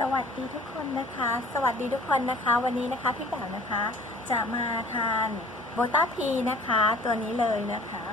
สวัสดีทุกคนนะคะ สวัสดีทุกคนนะคะ วันนี้นะคะพี่แป๋วนะคะ จะมาทานโบต้าพีนะคะ ตัวนี้เลยนะคะ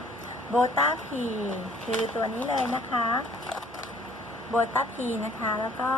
โบต้าพีคือตัวนี้เลยนะคะโบต้าพีนะคะแล้วก็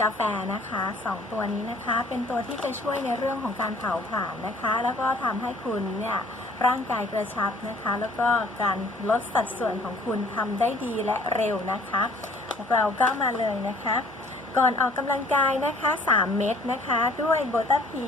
กาแฟนะคะสองตัวนี้นะคะ เป็นตัวที่จะช่วยในเรื่องของการเผาผลาญนะคะ แล้วก็ทำให้คุณเนี่ย ร่างกายกระชับนะคะ แล้วก็การลดสัดส่วนของคุณทำได้ดีและเร็วนะคะเราก็มาเลยนะคะ ก่อนออกกำลังกายนะคะ 3 เม็ดนะคะ ด้วยโบตาพี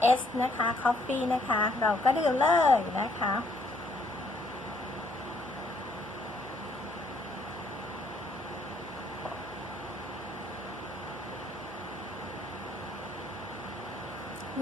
เอสนะคะคอฟฟี่นะคะ เราก็ดื่มเลยนะคะ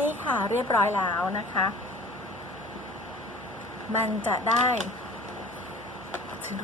นี่ค่ะเรียบร้อยแล้วนะคะ มันจะได้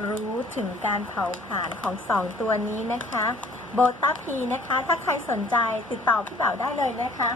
รู้ถึงการเผาผลาญของสองตัวนี้นะคะ โบต้าพีนะคะ ถ้าใครสนใจติดต่อพี่เบาได้เลยนะคะ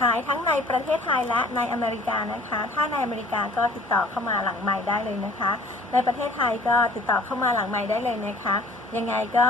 ขายทั้งในประเทศไทยและในอเมริกานะคะ ถ้าในอเมริกาก็ติดต่อเข้ามาหลังไม้ได้เลยนะคะ ในประเทศไทยก็ติดต่อเข้ามาหลังไม้ได้เลยนะคะ ยังไงก็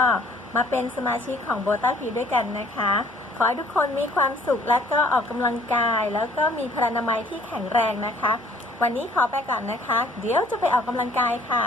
มาเป็นสมาชิกของโบต้าพีด้วยกันนะคะ ขอให้ทุกคนมีความสุขและก็ออกกำลังกาย แล้วก็มีพลานามัยที่แข็งแรงนะคะ วันนี้ขอไปก่อนนะคะ เดี๋ยวจะไปออกกำลังกายค่ะ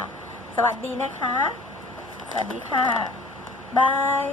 สวัสดีนะคะ สวัสดีค่ะ บาย